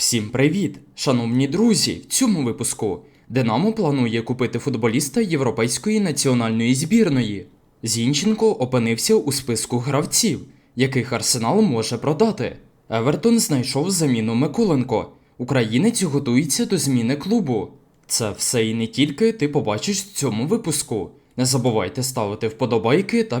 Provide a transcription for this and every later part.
Всім привіт! Шановні друзі! В цьому випуску Динамо планує купити футболіста Європейської національної збірної. Зінченко опинився у списку гравців, яких Арсенал може продати. Евертон знайшов заміну Миколенко. Українець готується до зміни клубу. Це все і не тільки ти побачиш в цьому випуску. Не забувайте ставити вподобайки та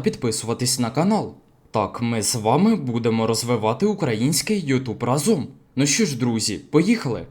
підписуватись на канал. Так, ми з вами будемо розвивати український YouTube разом. Ну що ж, друзі, поїхали!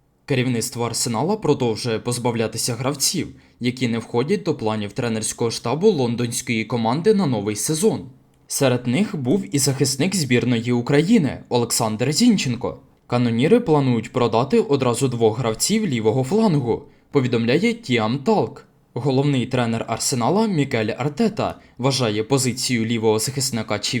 Керівництво Арсенала продовжує позбавлятися гравців, які не входять до планів тренерського штабу лондонської команди на новий сезон. Серед них був і захисник збірної України Олександр Зінченко. Каноніри планують продати одразу двох гравців лівого флангу, повідомляє Тіам Талк. Головний тренер Арсенала Мікель Артета вважає позицію лівого захисника чи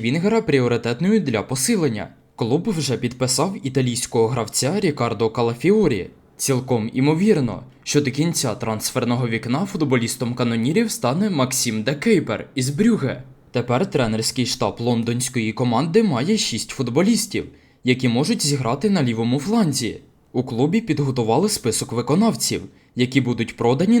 Вінгера пріоритетною для посилення. Клуб вже підписав італійського гравця Рікардо Калафіорі. Цілком імовірно, що до кінця трансферного вікна футболістом канонірів стане Максим Де Кейпер із Брюге. Тепер тренерський штаб лондонської команди має шість футболістів, які можуть зіграти на лівому фланзі. У клубі підготували список виконавців, які будуть продані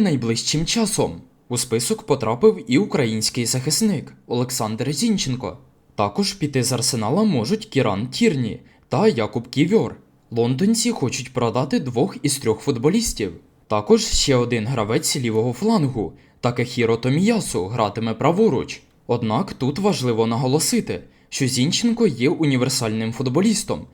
найближчим часом. У список потрапив і український захисник Олександр Зінченко. Також піти з арсенала можуть Кіран Тірні та Якуб Ківьор. Лондонці хочуть продати двох із трьох футболістів. Також ще один гравець лівого флангу Такехіро Томіясу гратиме праворуч. Однак тут важливо наголосити, що Зінченко є універсальним футболістом.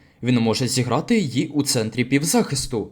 Він може зіграти її у центрі півзахисту.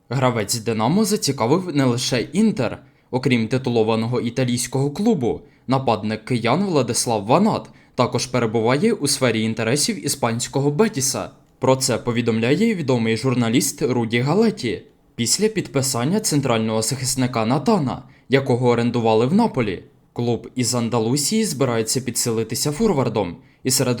Гравець Динамо зацікавив не лише Інтер, окрім титулованого італійського клубу, нападник киян Владислав Ванат також перебуває у сфері інтересів іспанського Бетіса. Про це повідомляє відомий журналіст Руді Галеті після підписання центрального захисника Натана, якого орендували в Наполі. Клуб із Андалусії збирається підсилитися форвардом, і серед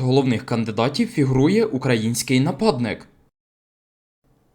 головних кандидатів фігурує український нападник.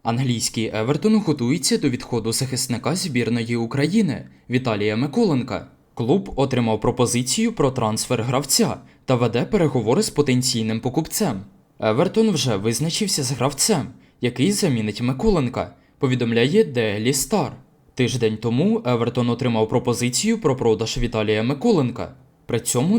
Англійський Евертон готується до відходу захисника збірної України Віталія Миколенка. Клуб отримав пропозицію про трансфер гравця та веде переговори з потенційним покупцем. Евертон вже визначився з гравцем, який замінить Миколенка, повідомляє Daily Star. Тиждень тому Евертон отримав пропозицію про продаж Віталія Миколенка. При цьому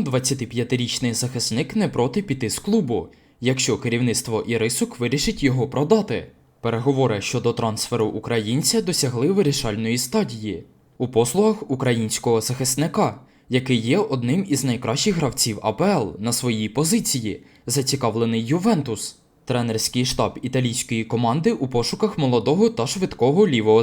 25-річний захисник не проти піти з клубу, якщо керівництво Ірисук вирішить його продати. Переговори щодо трансферу українця досягли вирішальної стадії у послугах українського захисника, який є одним із найкращих гравців АПЛ на своїй позиції, зацікавлений Ювентус. Тренерський штаб італійської команди у пошуках молодого та швидкого лівого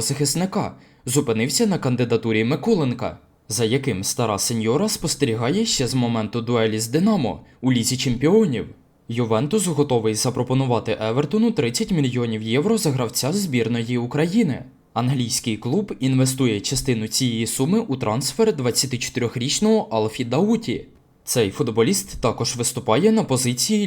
захисника зупинився на кандидатурі Миколенка, за яким стара сеньора спостерігає ще з моменту дуелі з Динамо у лізі чемпіонів. Ювентус готовий запропонувати Евертону 30 мільйонів євро за гравця збірної України. Англійський клуб інвестує частину цієї суми у трансфер 24-річного Алфі Дауті. Цей футболіст також виступає на позиції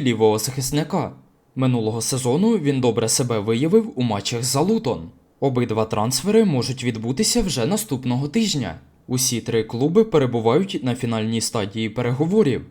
лівого захисника. Минулого сезону він добре себе виявив у матчах за Лутон. Обидва трансфери можуть відбутися вже наступного тижня. Усі три клуби перебувають на фінальній стадії переговорів.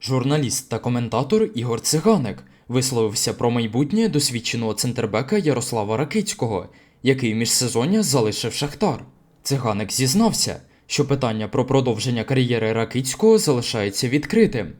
Журналіст та коментатор Ігор Циганик висловився про майбутнє досвідченого центрбека Ярослава Ракицького, який міжсезоння залишив Шахтар. Циганик зізнався, що питання про продовження кар'єри Ракицького залишається відкритим.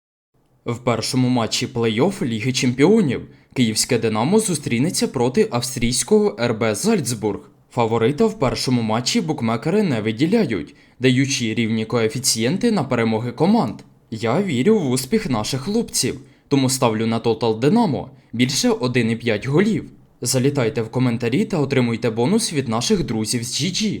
В першому матчі плей-офф Ліги Чемпіонів київське Динамо зустрінеться проти австрійського РБ Зальцбург. Фаворита в першому матчі букмекери не виділяють, даючи рівні коефіцієнти на перемоги команд. Я вірю в успіх наших хлопців, тому ставлю на тотал Динамо більше 1,5 голів. Залітайте в коментарі та отримуйте бонус від наших друзів з GG.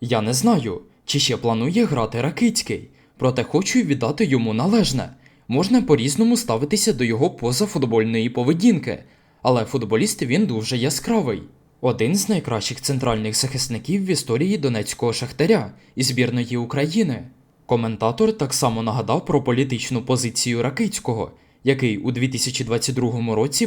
Я не знаю, чи ще планує грати Ракицький, проте хочу віддати йому належне. Можна по-різному ставитися до його позафутбольної поведінки, але футболіст він дуже яскравий. Один з найкращих центральних захисників в історії Донецького Шахтаря і збірної України. Коментатор так само нагадав про політичну позицію Ракицького, який у 2022 році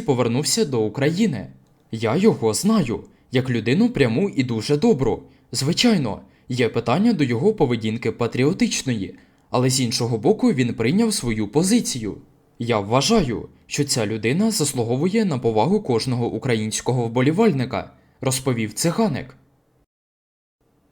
повернувся до України. Я його знаю як людину пряму і дуже добру. Звичайно, є питання до його поведінки патріотичної, але з іншого боку він прийняв свою позицію. Я вважаю, що ця людина заслуговує на повагу кожного українського вболівальника, розповів циганик.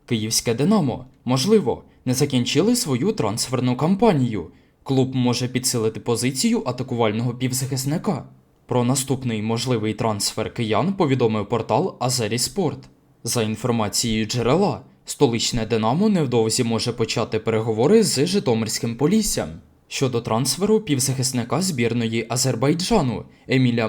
Київське Динамо, можливо, не закінчили свою трансферну кампанію. Клуб може підсилити позицію атакувального півзахисника. Про наступний можливий трансфер киян повідомив портал Азері Спорт. За інформацією джерела, столичне Динамо невдовзі може почати переговори з Житомирським Поліссям щодо трансферу півзахисника збірної Азербайджану Еміля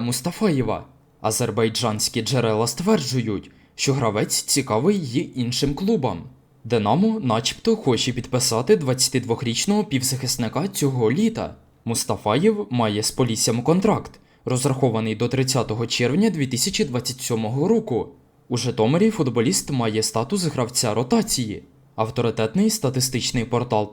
Мустафаєва. Азербайджанські джерела стверджують, що гравець цікавий й іншим клубам. Динамо, начебто, хоче підписати 22-річного півзахисника цього літа. Мустафаєв має з Поліссям контракт, розрахований до 30 червня 2027 року. У Житомирі футболіст має статус гравця ротації. Авторитетний статистичний портал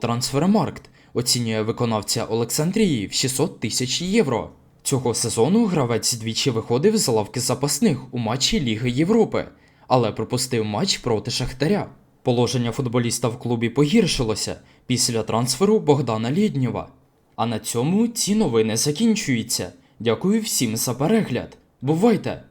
Трансфермаркт оцінює виконавця Олександрії в 600 тисяч євро. Цього сезону гравець двічі виходив з лавки запасних у матчі Ліги Європи, але пропустив матч проти Шахтаря. Положення футболіста в клубі погіршилося після трансферу Богдана Лідньова. А на цьому ці новини закінчуються. Дякую всім за перегляд. Бувайте!